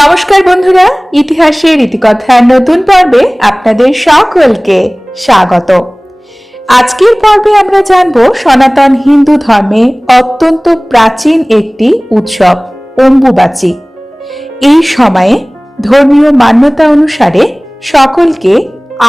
নমস্কার বন্ধুরা, ইতিহাসের ইতিকথার নতুন পর্বে আপনাদের সকলকে স্বাগত। আজকের পর্বে আমরা জানব সনাতন হিন্দু ধর্মে অত্যন্ত প্রাচীন একটি উৎসব, অম্বুবাচী। এই সময়ে ধর্মীয় মান্যতা অনুসারে সকলকে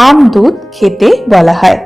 আম দুধ খেতে বলা হয়।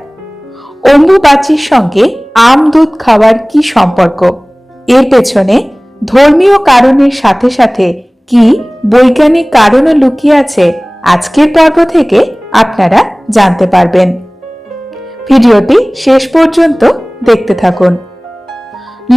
অম্বুবাচীর সঙ্গে আম দুধ খাওয়ার কি সম্পর্ক? এর পেছনে ধর্মীয় কারণের সাথে সাথে কি বৈজ্ঞানিক কারণও লুকিয়ে আছে আজকের পর্ব থেকে আপনারা জানতে পারবেন। ভিডিওটি শেষ পর্যন্ত দেখতে থাকুন।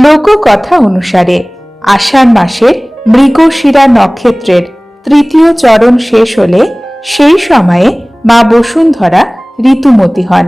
লোককথা অনুসারে, আষাঢ় মাসের মৃগশিরা নক্ষত্রের তৃতীয় চরণ শেষ হলে সেই সময়ে মা বসুন্ধরা ঋতুমতী হন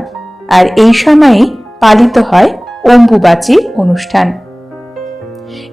আর এই সময়েই পালিত হয় অম্বুবাচীর অনুষ্ঠান।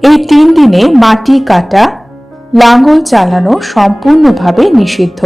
এই তিন দিনে মাটি কাটা লাঙ্গল চালানো সম্পূর্ণভাবে নিষিদ্ধ।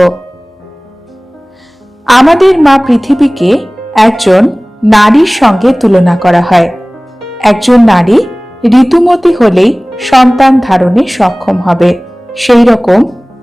আমাদের মা পৃথিবীকে একজন নারীর সঙ্গে তুলনা করা হয়। একজন নারী ঋতুমতী হলেই সন্তান ধারণে সক্ষম হবে। সেই রকম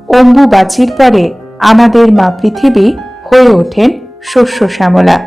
অম্বুবাচির পরে আমাদের মা পৃথিবী হয়ে ওঠেন শস্য শ্যামলা।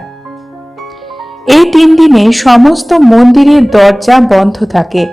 এই তিন দিনে সমস্ত মন্দিরের দরজা বন্ধ থাকে।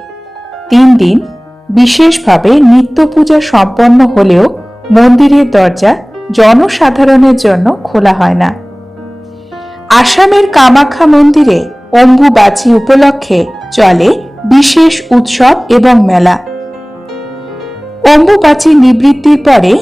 তিন দিন বিশেষভাবে নিত্য পূজা সম্পন্ন হলেও মন্দিরের দরজা জনসাধারণের জন্য খোলা হয় না। আসামের কামাখ্যা মন্দিরে অম্বুবাচী উপলক্ষে চলে বিশেষ উৎসব এবং মেলা। অম্বুবাচী নিবৃত্তির পরে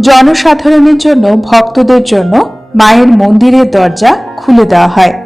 জনসাধারণের জন্য ভক্তদের জন্য মায়ের মন্দিরের দরজা খুলে দেওয়া হয়।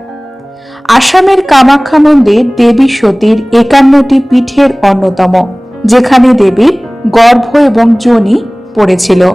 আসামের কামাখ্যা মন্দির দেবী সতীর একান্নটি পীঠের অন্যতম। যেখানে দেবীর গর্ভ এবং যোনি পড়েছিল।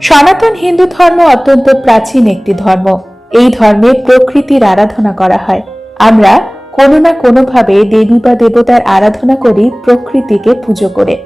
সনাতন হিন্দু ধর্ম অত্যন্ত প্রাচীন একটি ধর্ম। এই ধর্মে প্রকৃতির আরাধনা করা হয়। আমরা কোনো না কোনোভাবে দেবী বা দেবতার আরাধনা করি প্রকৃতিকে পুজো করে।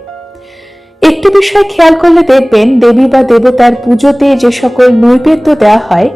একটি বিষয় খেয়াল করলে দেখবেন দেবী বা দেবতার পুজোতে যে সকল নৈবেদ্য দেওয়া হয়,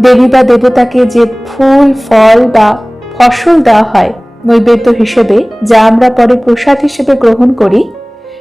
দেবী বা দেবতাকে যে ফুল, ফল বা ফসল দেওয়া হয় নৈবেদ্য হিসেবে যা আমরা পরে প্রসাদ হিসেবে গ্রহণ করি,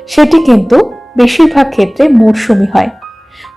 সেটি কিন্তু বেশিরভাগ ক্ষেত্রে মরশুমি হয়।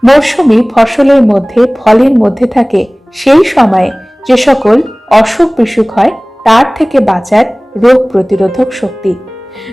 মরশুমি ফসলের মধ্যে, ফলের মধ্যে থাকে। সেই সময়ে যে সকল অসুখ বিসুখ হয়, তার থেকে বাঁচার রোগ প্রতিরোধক শক্তি।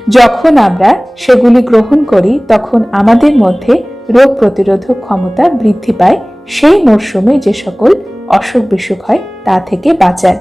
যখন আমরা সেগুলি গ্রহণ করি, তখন আমাদের মধ্যে রোগ প্রতিরোধক ক্ষমতা বৃদ্ধি পায়। সেই মরশুমে যে সকল অসুখ বিসুখ হয়, তা থেকে বাঁচার।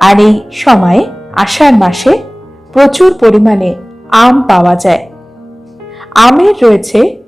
আর এই সময়ে আষাঢ় মাসে প্রচুর পরিমাণে আম পাওয়া যায়। আমের রয়েছে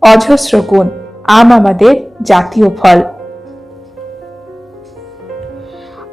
অজস্র গুণ। আম আমাদের জাতীয় ফল।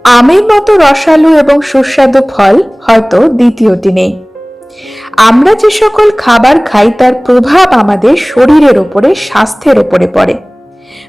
আমের মতো রসালো এবং সুস্বাদু ফল হয়তো দ্বিতীয়টি নেই। আমরা যে সকল খাবার খাই তার প্রভাব আমাদের শরীরের ওপরে, স্বাস্থ্যের ওপরে পড়ে।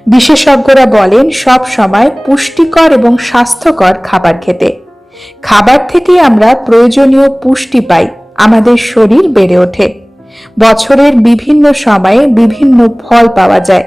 বিশেষজ্ঞরা বলেন সব সময় পুষ্টিকর এবং স্বাস্থ্যকর খাবার খেতে। খাবার থেকে আমরা প্রয়োজনীয় পুষ্টি পাই, আমাদের শরীর বেড়ে ওঠে। বছরের বিভিন্ন সময়ে বিভিন্ন ফল পাওয়া যায়।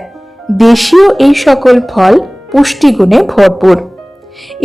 দেশীয় এই সকল ফল পুষ্টিগুণে ভরপুর।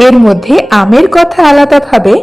এর মধ্যে আমের কথা আলাদাভাবে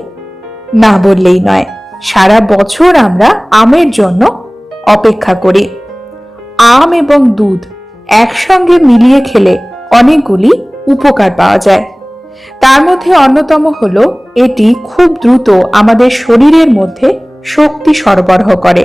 না বললেই নয়, সারা বছর আমরা আমের জন্য অপেক্ষা করি। আম এবং দুধ একসঙ্গে মিলিয়ে খেলে অনেকগুলি উপকার পাওয়া যায়। তার মধ্যে অন্যতম হলো, এটি খুব দ্রুত আমাদের শরীরের মধ্যে শক্তি সরবরাহ করে।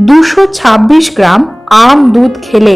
দুশো ছাব্বিশ গ্রাম আম দুধ খেলে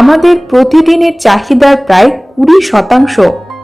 আমাদের প্রতিদিনের চাহিদার প্রায় কুড়ি শতাংশ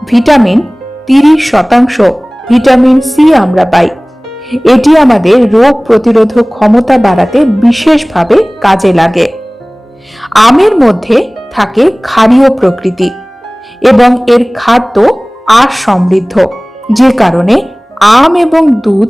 ভিটামিন, তিরিশ শতাংশ ভিটামিন সি আমরা পাই। এটি আমাদের রোগ প্রতিরোধক ক্ষমতা বাড়াতে বিশেষভাবে কাজে লাগে। আমের মধ্যে থাকে ক্ষারীয় প্রকৃতি এবং এর খাদ্য আর সমৃদ্ধ। যে কারণে আম এবং দুধ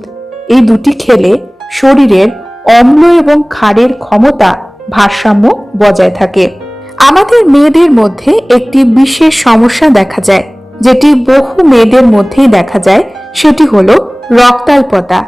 এই দুটি খেলে শরীরের অম্ল এবং ক্ষারের ক্ষমতা ভারসাম্য বজায় থাকে। আমাদের মেয়েদের মধ্যে একটি বিশেষ সমস্যা দেখা যায়, যেটি বহু মেয়েদের মধ্যেই দেখা যায়, সেটি হল রক্তাল্পতা।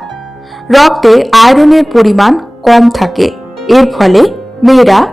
রক্তে আয়রনের পরিমাণ কম থাকে, এর ফলে মেয়েরা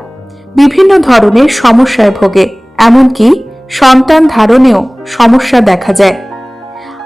বিভিন্ন ধরনের সমস্যায় ভোগে, এমনকি সন্তান ধারণেও সমস্যা দেখা যায়।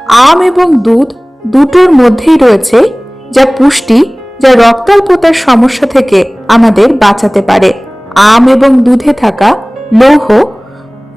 আম এবং দুধ দুটোর মধ্যেই রয়েছে যা পুষ্টি, যা রক্তাল্পতার সমস্যা থেকে আমাদের বাঁচাতে পারে। আম এবং দুধে থাকা লৌহ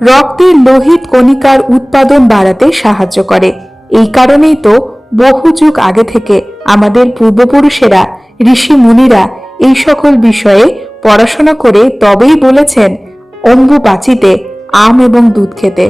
রক্তের লোহিত কণিকার উৎপাদন বাড়াতে সাহায্য করে। এই কারণেই তো বহু যুগ আগে থেকে আমাদের পূর্বপুরুষেরা, ঋষি মুনিরা এই সকল বিষয়ে পড়াশোনা করে তবেই বলেছেন অম্বু বাঁচিতে আম এবং দুধ খেতে।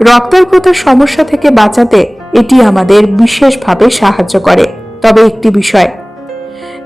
রক্তাল্পতার সমস্যা থেকে বাঁচাতে এটি আমাদের বিশেষভাবে সাহায্য করে। তবে একটি বিষয়,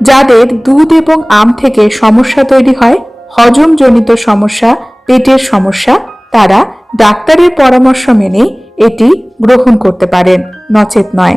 যাদের দুধ এবং আম থেকে সমস্যা তৈরি হয়, হজমজনিত সমস্যা, পেটের সমস্যা, তারা ডাক্তারের পরামর্শ মেনে এটি গ্রহণ করতে পারেন, নচেত নয়।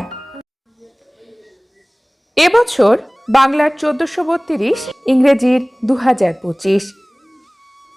এবছর বাংলার চোদ্দশো বত্রিশ ইংরেজির দু হাজার পঁচিশ।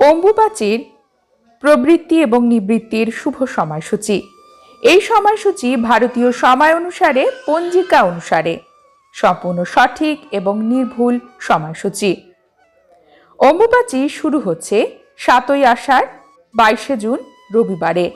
অম্বুবাচীর প্রবৃত্তি এবং নিবৃত্তির শুভ সময়সূচি। এই সময়সূচি ভারতীয় সময় অনুসারে, পঞ্জিকা অনুসারে। সম্পূর্ণ সঠিক এবং নির্ভুল সময়সূচি। অম্বুবাচী শুরু হচ্ছে সাতই আষাঢ়, বাইশে জুন, রবিবারে।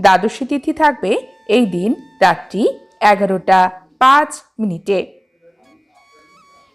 দ্বাদশী তিথি থাকবে এই দিন রাত্রি এগারোটা পাঁচ মিনিটে।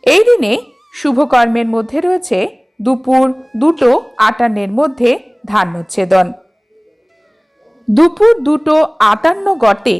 এই দিনে শুভকর্মের মধ্যে রয়েছে দুপুর দুটো আটান্নের মধ্যে ধান্যচ্ছেদন। দুপুর দুটো আটান্ন গটে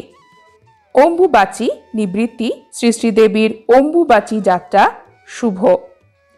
অম্বুবাচী নিবৃত্তি শ্রী শ্রীদেবীর অম্বুবাচী যাত্রা শুভ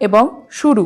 এবং শুরু।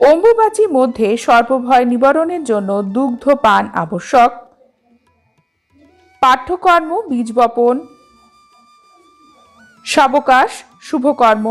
অম্বুবাচী মধ্যে সর্বভয় নিবারণের জন্য দুগ্ধ পান আবশ্যক। পাঠ্যকর্ম বীজ বপন সাবকাশ শুভকর্ম,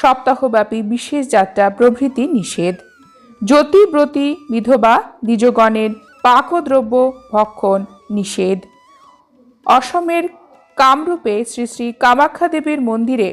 সপ্তাহব্যাপী বিশেষ যাত্রা প্রভৃতি নিষেধ। জ্যোতিব্রতী বিধবা দ্বিজগণের পাকদ্রব্য ভক্ষণ নিষেধ। অসমের কামরূপে শ্রী শ্রী কামাখ্যা দেবীর মন্দিরে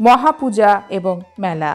মহাপূজা এবং মেলা।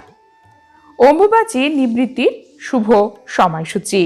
অম্বুবাচী নিবৃত্তির শুভ সময়সূচি।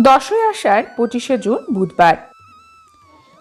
দশই আষাঢ় পঁচিশে জুন বুধবার।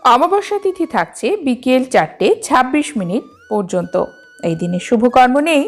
অমাবস্যা তিথি থাকছে বিকেল চারটে ছাব্বিশ মিনিট পর্যন্ত। এই দিনে শুভকর্ম নেই।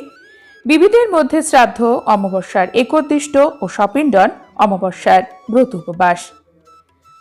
বিবিধের মধ্যে শ্রাদ্ধ, অমাবস্যার একদিষ্ট ও সপিণ্ডন অমাবস্যার ব্রত উপবাস।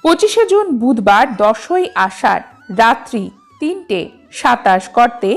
পঁচিশে জুন বুধবার দশই আষাঢ় রাত্রি তিনটে সাতাশ করতে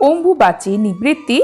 অম্বুবাচী নিবৃত্তি।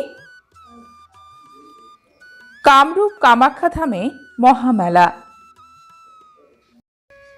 কামরূপ কামাখ্যা ধামে মহামেলা।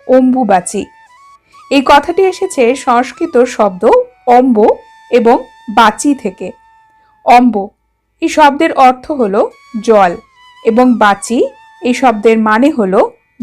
অম্বুবাচী। এই কথাটি এসেছে সংস্কৃত শব্দ অম্ব এবং বাচি থেকে। অম্ব এই শব্দের অর্থ হল জল এবং বাচি এই শব্দের মানে হল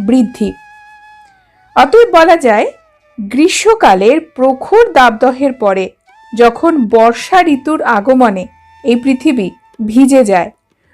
বৃদ্ধি। অতএব বলা যায়, গ্রীষ্মকালের প্রখর দাবদহের পরে যখন বর্ষা ঋতুর আগমনে এই পৃথিবী ভিজে যায়,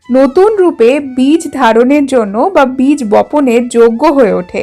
নতুন রূপে বীজ ধারণের জন্য বা বীজ বপনের যোগ্য হয়ে ওঠে।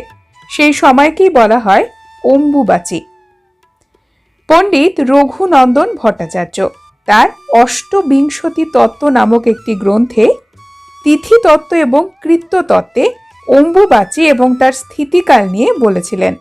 সেই সময়কেই বলা হয় অম্বুবাচী। পণ্ডিত রঘুনন্দন ভট্টাচার্য তার অষ্টবিংশতি তত্ত্ব নামক একটি গ্রন্থে তিথি তত্ত্ব এবং কৃত্য তত্ত্বে অম্বুবাচী এবং তার স্থিতিকাল নিয়ে বলেছিলেন।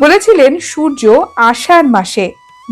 বলেছিলেন, সূর্য আষাঢ় মাসে,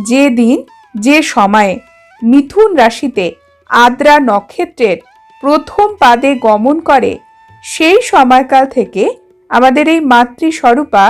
যে দিন, যে সময়ে, মিথুন রাশিতে, আদ্রা নক্ষত্রের প্রথম পাদে গমন করে, সেই সময়কাল থেকে আমাদের এই মাতৃস্বরূপা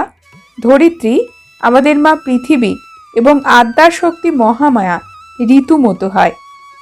ধরিত্রী, আমাদের মা পৃথিবী এবং আদ্যার শক্তি মহামায়া ঋতুমতো হয়।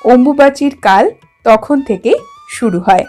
অম্বুবাচীর কাল তখন থেকে শুরু হয়।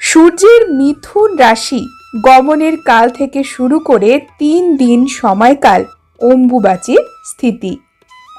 সূর্যের মিথুন রাশি গমনের কাল থেকে শুরু করে তিন দিন সময়কাল অম্বুবাচীর স্থিতি,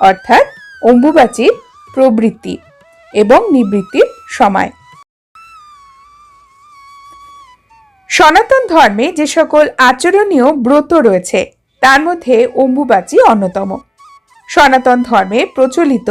অর্থাৎ অম্বুবাচীর প্রবৃত্তি এবং নিবৃত্তির সময়। সনাতন ধর্মে যে সকল আচরণীয় ব্রত রয়েছে, তার মধ্যে অম্বুবাচী অন্যতম। সনাতন ধর্মে প্রচলিত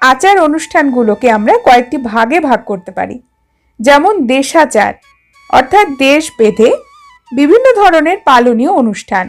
আচার অনুষ্ঠানগুলোকে আমরা কয়েকটি ভাগে ভাগ করতে পারি। যেমন দেশাচার, অর্থাৎ দেশ বেঁধে বিভিন্ন ধরনের পালনীয় অনুষ্ঠান।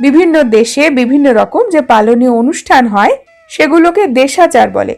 বিভিন্ন দেশে বিভিন্ন রকম যে পালনীয় অনুষ্ঠান হয়, সেগুলোকে দেশাচার বলে।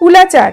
কুলাচার,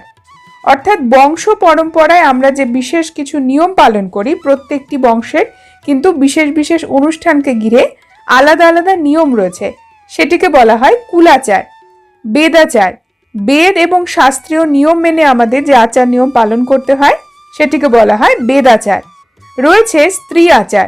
অর্থাৎ বংশ পরম্পরায় আমরা যে বিশেষ কিছু নিয়ম পালন করি, প্রত্যেকটি বংশের কিন্তু বিশেষ বিশেষ অনুষ্ঠানকে ঘিরে আলাদা আলাদা নিয়ম রয়েছে। সেটিকে বলা হয় কুলাচার। বেদাচার বেদ এবং শাস্ত্রীয় নিয়ম মেনে আমাদের যে আচার নিয়ম পালন করতে হয়, সেটিকে বলা হয় বেদাচার রয়েছে স্ত্রী আচার।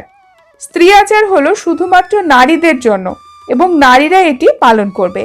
স্ত্রী আচার হলো শুধুমাত্র নারীদের জন্য এবং নারীরা এটি পালন করবে।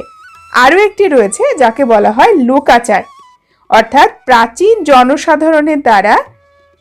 আরও একটি রয়েছে যাকে বলা হয় লোকাচার। অর্থাৎ প্রাচীন জনসাধারণের দ্বারা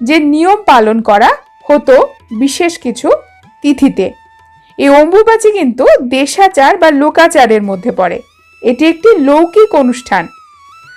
যে নিয়ম পালন করা হতো বিশেষ কিছু তিথিতে। এই অম্বুবাচী কিন্তু দেশাচার বা লোকাচারের মধ্যে পড়ে। এটি একটি লৌকিক অনুষ্ঠান।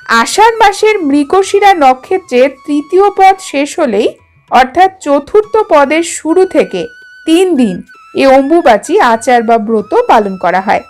আষাঢ় মাসের মৃগশিরা নক্ষত্রের তৃতীয় পদ শেষ হলেই, অর্থাৎ চতুর্থ পদের শুরু থেকে তিন দিন এই অম্বুবাচী আচার বা ব্রত পালন করা হয়।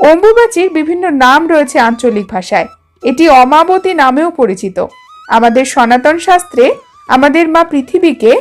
অম্বুবাচীর বিভিন্ন নাম রয়েছে আঞ্চলিক ভাষায়। এটি অমাবতী নামেও পরিচিত। আমাদের সনাতন শাস্ত্রে আমাদের মা পৃথিবীকে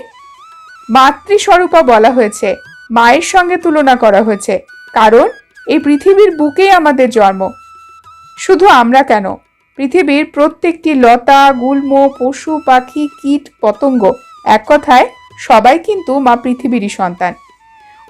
মাতৃস্বরূপা বলা হয়েছে। মায়ের সঙ্গে তুলনা করা হয়েছে। কারণ এই পৃথিবীর বুকেই আমাদের জন্ম। শুধু আমরা কেন? পৃথিবীর প্রত্যেকটি লতা, গুল্ম, পশু, পাখি, কীট, পতঙ্গ, এক কথায় সবাই কিন্তু মা পৃথিবীরই সন্তান।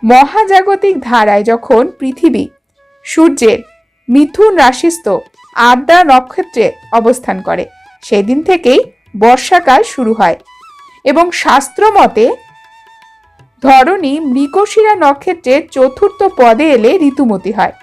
মহাজাগতিক ধারায় যখন পৃথিবী, সূর্যের মিথুন রাশিস্থ আদ্রা নক্ষত্রে অবস্থান করে, সেদিন থেকেই বর্ষাকাল শুরু হয় এবং শাস্ত্র ধরণী মৃগশিরা নক্ষত্রের চতুর্থ পদে এলে ঋতুমতি হয়।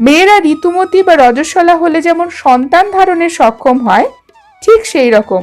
মেয়েরা ঋতুমতি বা রজস্বলা হলে যেমন সন্তান ধারণে সক্ষম হয়, ঠিক সেই রকম।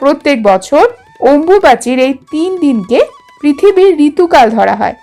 প্রত্যেক বছর অম্বুবাচীর এই তিন দিনকে পৃথিবীর ঋতুকাল ধরা হয়।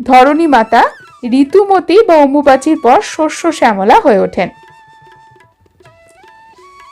ধরণী মাতা ঋতুমতি বা অম্বুবাচীর পর শস্য শ্যামলা হয়ে ওঠেন।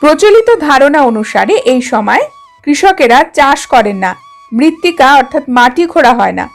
প্রচলিত ধারণা অনুসারে এই সময় কৃষকেরা চাষ করেন না। মৃত্তিকা অর্থাৎ মাটি খোঁড়া হয় না।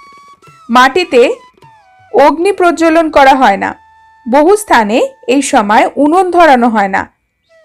মাটিতে অগ্নি প্রজ্বলন করা হয় না। বহু স্থানে এই সময় উনুন ধরানো হয় না,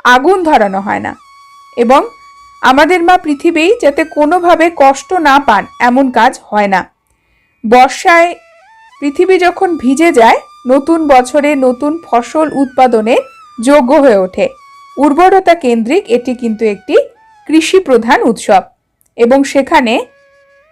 আগুন ধরানো হয় না এবং আমাদের মা পৃথিবী যাতে কোনোভাবে কষ্ট না পান এমন কাজ হয় না। বর্ষায় পৃথিবী যখন ভিজে যায়, নতুন বছরে নতুন ফসল উৎপাদনে যোগ্য হয়ে ওঠে। উর্বরতা কেন্দ্রিক এটি কিন্তু একটি কৃষি প্রধান উৎসব এবং সেখানে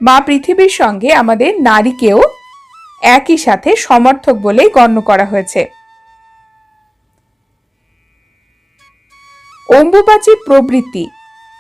মা পৃথিবীর সঙ্গে আমাদের নারীকেও একই সাথে সমর্থক বলেই গণ্য করা হয়েছে। অম্বুবাচী প্রবৃত্তি,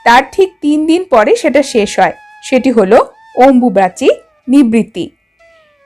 তার ঠিক তিন দিন পরে সেটা শেষ হয়। সেটি হলো অম্বুবাচী নিবৃত্তি।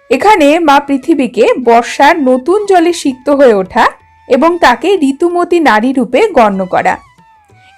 এখানে মা পৃথিবীকে বর্ষার নতুন জলে সিক্ত হয়ে ওঠা এবং তাকে ঋতুমতী নারী রূপে গণ্য করা।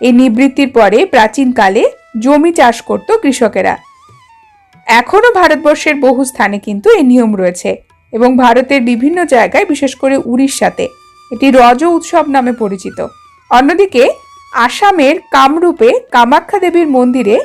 এই নিবৃত্তির পরে প্রাচীনকালে জমি চাষ করত কৃষকেরা। এখনও ভারতবর্ষের বহু স্থানে কিন্তু এই নিয়ম রয়েছে এবং ভারতের বিভিন্ন জায়গায়, বিশেষ করে উড়িষ্যাতে, এটি রজ উৎসব নামে পরিচিত। অন্যদিকে, আসামের কামরূপে কামাখ্যা দেবীর মন্দিরে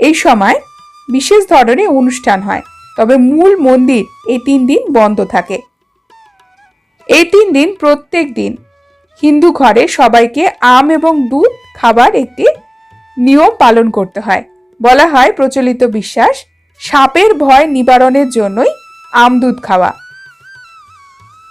এই সময় বিশেষ ধরনের অনুষ্ঠান হয়, তবে মূল মন্দির এই তিন দিন বন্ধ থাকে। এই তিন দিন প্রত্যেক দিন হিন্দু ঘরে সবাইকে আম এবং দুধ খাবার একটি নিয়ম পালন করতে হয়। বলা হয় প্রচলিত বিশ্বাস, সাপের ভয় নিবারণের জন্যই আম দুধ খাওয়া।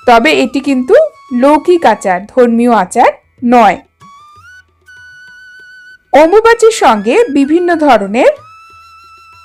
তবে এটি কিন্তু লৌকিক আচার, ধর্মীয় আচার নয়। অম্বুবাচীর সঙ্গে বিভিন্ন ধরনের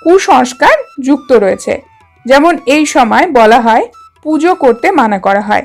কুসংস্কার যুক্ত রয়েছে। যেমন এই সময় বলা হয়, পুজো করতে মানা করা হয়।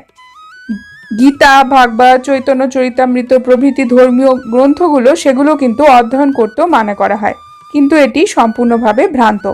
গীতা ভাগবা চৈতন্য, চরিতামৃত প্রভৃতি ধর্মীয় গ্রন্থগুলো সেগুলো কিন্তু অধ্যয়ন করতেও মানা করা হয়। কিন্তু এটি সম্পূর্ণভাবে ভ্রান্ত।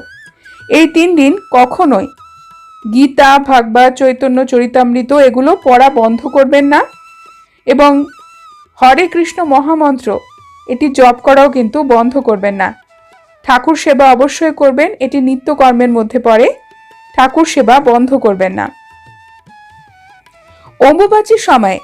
এই তিন দিন কখনোই গীতা, ভাগবত, চৈতন্য, চরিতামৃত এগুলো পড়া বন্ধ করবেন না এবং হরে কৃষ্ণ মহামন্ত্র এটি জপ করাও কিন্তু বন্ধ করবেন না। ঠাকুর সেবা অবশ্যই করবেন, এটি নিত্যকর্মের মধ্যে পড়ে ঠাকুর সেবা বন্ধ করবেন না। অম্বুবাচীর সময়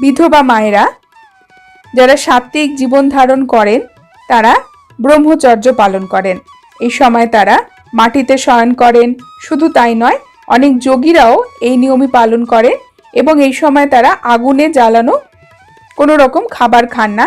বিধবা মায়েরা যারা সাত্ত্বিক জীবন ধারণ করেন, তারা ব্রহ্মচর্য পালন করেন। এই সময় তারা মাটিতে শয়ন করেন। শুধু তাই নয়, অনেক যোগীরাও এই নিয়মই পালন করেন এবং এই সময় তারা আগুনে জ্বালানো কোনো রকম খাবার খান না।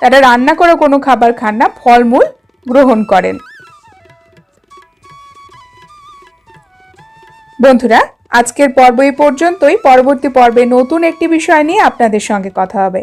তারা রান্না করা কোনো খাবার খান না, ফলমূল গ্রহণ করেন। বন্ধুরা, আজকের পর্ব এই পর্যন্তই। পরবর্তী পর্বে নতুন একটি বিষয় নিয়ে আপনাদের সঙ্গে কথা হবে।